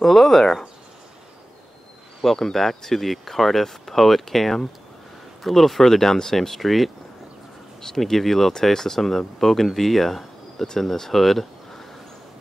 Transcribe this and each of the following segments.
Hello there. Welcome back to the Cardiff Poet Cam. A little further down the same street. Just going to give you a little taste of some of the bougainvillea that's in this hood.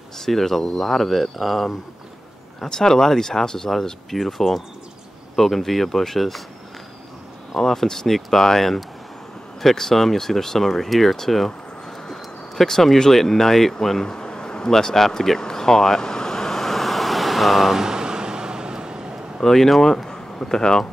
See, there's a lot of it. Um, outside a lot of these houses, a lot of this beautiful bougainvillea bushes. I'll often sneak by and pick some. You'll see there's some over here too. Pick some usually at night when less apt to get caught. Um, although you know what? What the hell?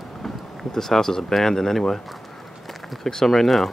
I think this house is abandoned anyway. I'll pick some right now.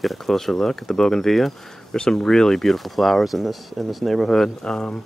Get a closer look at the bougainvillea. There's some really beautiful flowers in this in this neighborhood. Um,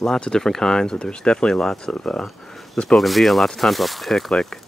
lots of different kinds, but there's definitely lots of uh, this bougainvillea. Lots of times I'll pick like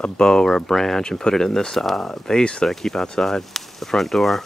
a bough or a branch and put it in this uh, vase that I keep outside the front door.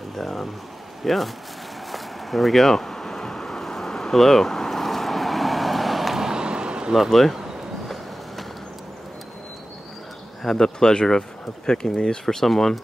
And um, yeah, there we go. Hello. Lovely. Had the pleasure of, of picking these for someone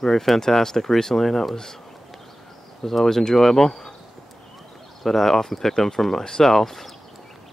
very fantastic recently. That was was always enjoyable. But I often pick them for myself.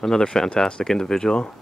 Another fantastic individual.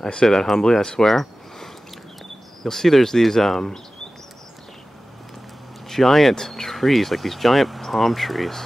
I say that humbly, I swear. You'll see there's these um, giant trees, like these giant palm trees.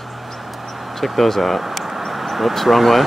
Check those out. Whoops, wrong way.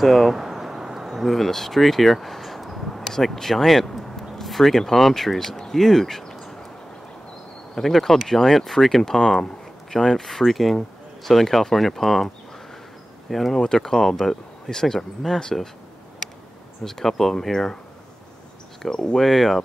So, moving the street here. These like giant freaking palm trees. Huge. I think they're called giant freaking palm. Giant freaking Southern California palm. Yeah, I don't know what they're called, but these things are massive. There's a couple of them here. Let's go way up.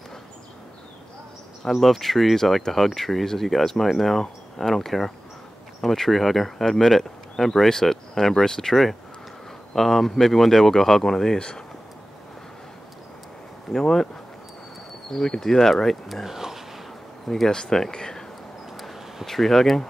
I love trees. I like to hug trees, as you guys might know. I don't care. I'm a tree hugger. I admit it. I embrace it. I embrace the tree. Um, maybe one day we'll go hug one of these. You know what? Maybe we can do that right now. What do you guys think? Tree hugging?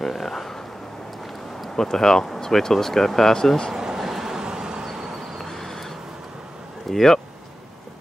Yeah. What the hell? Let's wait till this guy passes. Yep.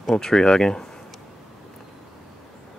Little tree hugging.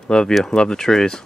Love you. Love the trees.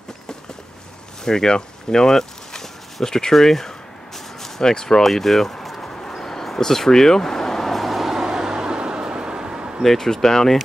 Here you go. You know what? Mr. Tree, thanks for all you do. This is for you. Nature's bounty.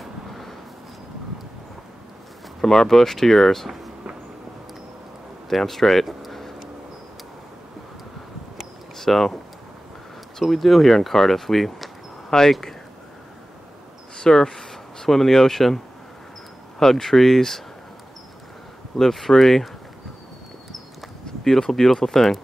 From our bush to yours. Damn straight. So, that's what we do here in Cardiff. We hike, surf, swim in the ocean, hug trees, live free. Beautiful, beautiful thing.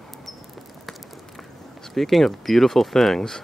Speaking of beautiful things,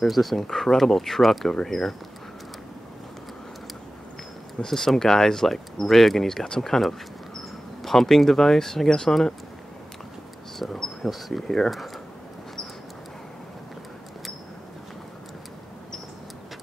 there's this incredible truck over here. This is some guy's like rig and he's got some kind of pumping device, I guess, on it. So you'll see here.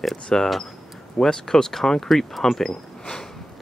It's uh, West Coast Concrete Pumping.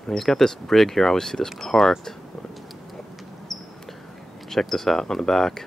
And he's got this rig here. I always see this parked. Check this out on the back.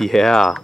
Yeah,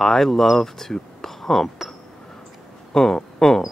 I love to pump. Uh, uh,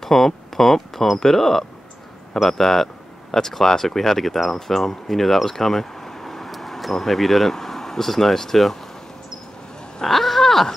pump, pump, pump it up. How about that? That's classic. We had to get that on film. You knew that was coming. Oh, maybe you didn't. This is nice too. Ah!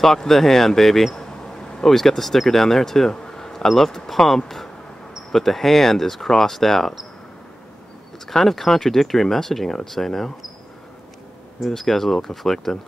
Talk to the hand, baby. Oh, he's got the sticker down there too. I love to pump, but the hand is crossed out. Kind of contradictory messaging, I would say now. Maybe this guy's a little conflicted.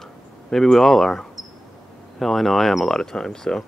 Maybe we all are. Hell, I know I am a lot of times, so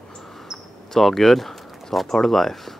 it's all good. It's all part of life.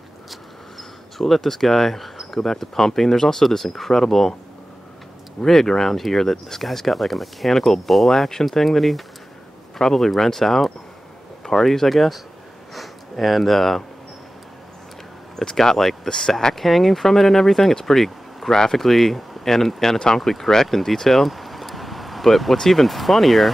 So we'll let this guy go back to pumping. There's also this incredible rig around here that this guy's got like a mechanical bull action thing that he probably rents out parties, I guess. And uh, it's got like the sack hanging from it and everything. It's pretty graphically and anatomically correct and detailed. But what's even funnier,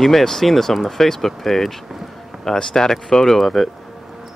you may have seen this on the Facebook page, a static photo of it.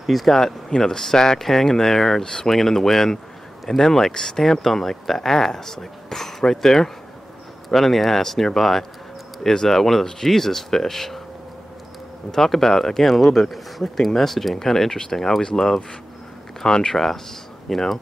He's got, you know, the sack hanging there, swinging in the wind, and then like stamped on like the ass, like right there, right on the ass nearby is uh, one of those Jesus fish. And talk about, again, a little bit of conflicting messaging, kind of interesting. I always love contrasts, you know?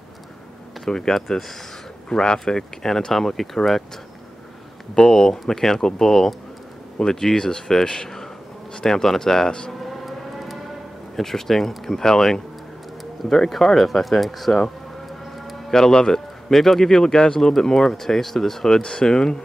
So we've got this graphic, anatomically correct bull, mechanical bull, with a Jesus fish stamped on its ass. Interesting, compelling, very Cardiff, I think, so gotta love it. Maybe I'll give you guys a little bit more of a taste of this hood soon.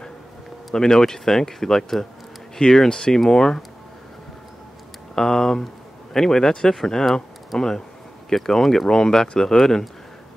Let me know what you think, if you'd like to hear and see more. Um, anyway, that's it for now. I'm gonna get going, get rolling back to the hood, and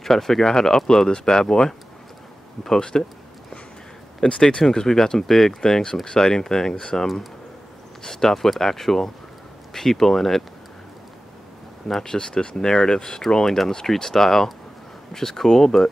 try to figure out how to upload this bad boy and post it. And stay tuned because we've got some big things, some exciting things, some stuff with actual people in it. Not just this narrative strolling down the street style, which is cool, but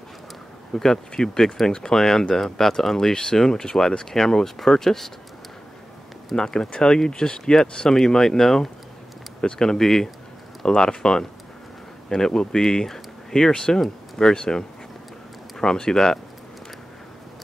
we've got a few big things planned, uh, about to unleash soon, which is why this camera was purchased. I'm not going to tell you just yet, some of you might know, but it's going to be a lot of fun. And it will be here soon, very soon. Promise you that.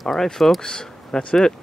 Alright, folks, that's it.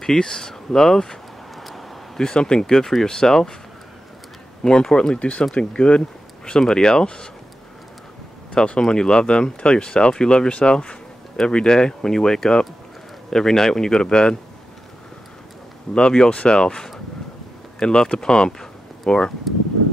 Peace, love, do something good for yourself. More importantly, do something good for somebody else. Tell someone you love them. Tell yourself you love yourself every day when you wake up, every night when you go to bed. Love yourself and love to pump, or,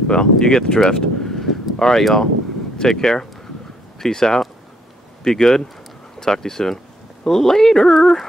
well, you get the drift. Alright, y'all. Take care. Peace out. Be good. Talk to you soon. Later.